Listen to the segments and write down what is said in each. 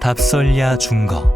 밥설야 중거.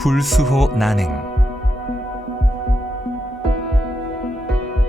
불수호 난행.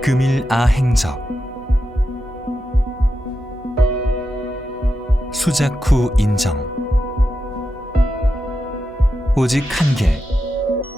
금일 아 행적. 수작후 인정. 오직 한길.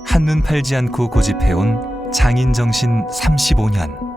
한눈 팔지 않고 고집해온 장인 정신 35년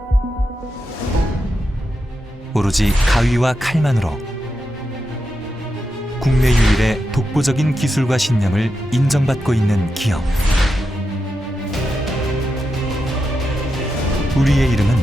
오로지 가위와 칼만으로 국내 유일의 독보적인 기술과 신념을 인정받고 있는 기업 우리의 이름은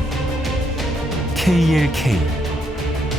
KLK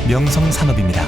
명성산업입니다.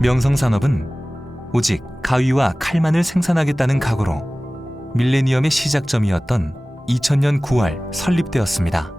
명성산업은 오직 가위와 칼만을 생산하겠다는 각오로 밀레니엄의 시작점이었던 2000년 9월 설립되었습니다.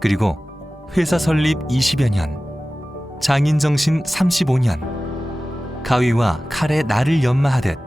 그리고 회사 설립 20여 년, 장인 정신 35년, 가위와 칼에 나를 연마하듯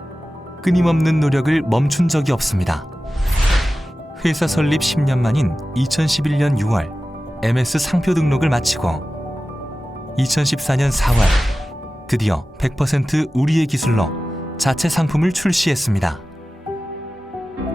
끊임없는 노력을 멈춘 적이 없습니다. 회사 설립 10년 만인 2011년 6월 MS 상표 등록을 마치고 2014년 4월 드디어 100% 우리의 기술로 자체 상품을 출시했습니다.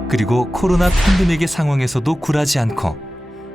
그리고 코로나 팬데믹의 상황에서도 굴하지 않고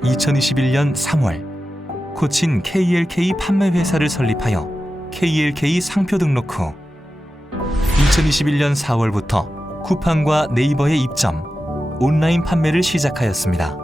2021년 3월 코친 KLK 판매 회사를 설립하여 KLK 상표 등록 후 2021년 4월부터 쿠팡과 네이버에 입점, 온라인 판매를 시작하였습니다.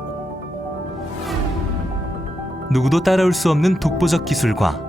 누구도 따라올 수 없는 독보적 기술과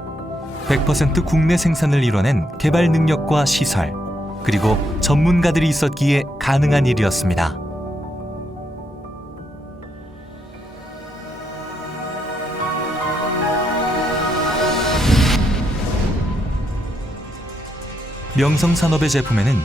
100% 국내 생산을 이뤄낸 개발 능력과 시설, 그리고 전문가들이 있었기에 가능한 일이었습니다. 명성 산업의 제품에는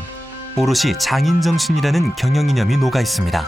오롯이 장인 정신이라는 경영 이념이 녹아 있습니다.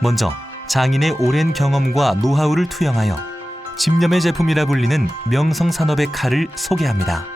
먼저 장인의 오랜 경험과 노하우를 투영하여 집념의 제품이라 불리는 명성 산업의 칼을 소개합니다.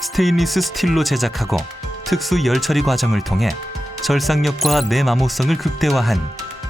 스테인리스 스틸로 제작하고 특수 열처리 과정을 통해 절삭력과 내마모성을 극대화한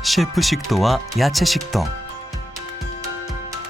셰프 식도와 야채 식도,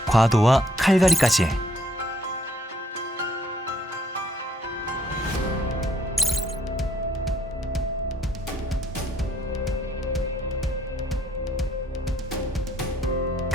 과도와 칼갈이까지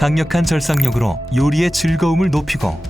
강력한 절삭력으로 요리의 즐거움을 높이고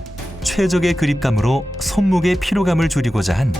최적의 그립감으로 손목의 피로감을 줄이고자 한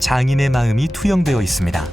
장인의 마음이 투영되어 있습니다.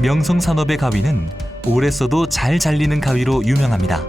명성산업의 가위는 오래 써도 잘 잘리는 가위로 유명합니다.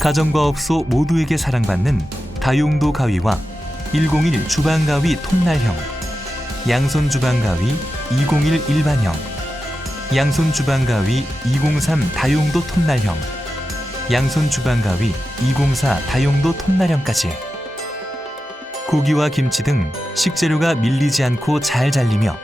가정과 업소 모두에게 사랑받는 다용도 가위와 101 주방 가위 톱날형, 양손 주방 가위 201 일반형, 양손 주방 가위 203 다용도 톱날형, 양손 주방 가위 204 다용도 톱날형까지 고기와 김치 등 식재료가 밀리지 않고 잘 잘리며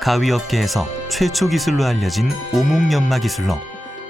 가위 업계에서 최초 기술로 알려진 오목연마 기술로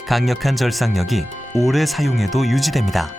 강력한 절삭력이 오래 사용해도 유지됩니다.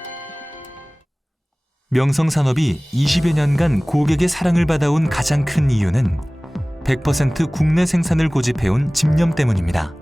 명성산업이 20여 년간 고객의 사랑을 받아온 가장 큰 이유는 100% 국내 생산을 고집해온 집념 때문입니다.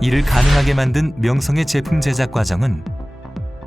이를 가능하게 만든 명성의 제품 제작 과정은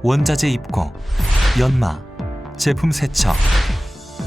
원자재 입고, 연마, 제품 세척,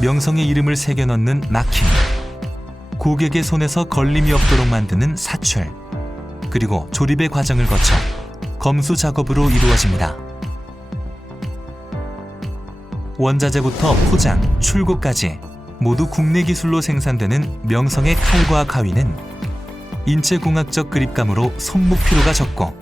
명성의 이름을 새겨 넣는 마킹, 고객의 손에서 걸림이 없도록 만드는 사출, 그리고 조립의 과정을 거쳐 검수 작업으로 이루어집니다. 원자재부터 포장, 출고까지 모두 국내 기술로 생산되는 명성의 칼과 가위는 인체공학적 그립감으로 손목 피로가 적고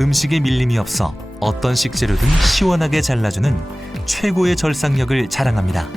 음식에 밀림이 없어 어떤 식재료든 시원하게 잘라주는 최고의 절삭력을 자랑합니다.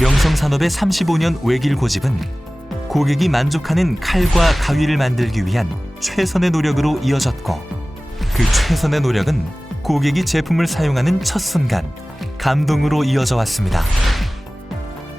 명성 산업의 35년 외길 고집은 고객이 만족하는 칼과 가위를 만들기 위한 최선의 노력으로 이어졌고 그 최선의 노력은 고객이 제품을 사용하는 첫 순간 감동으로 이어져 왔습니다.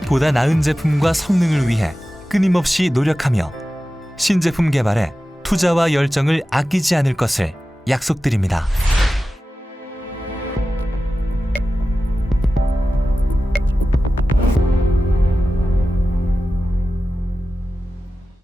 보다 나은 제품과 성능을 위해 끊임없이 노력하며 신제품 개발에 투자와 열정을 아끼지 않을 것을 약속드립니다.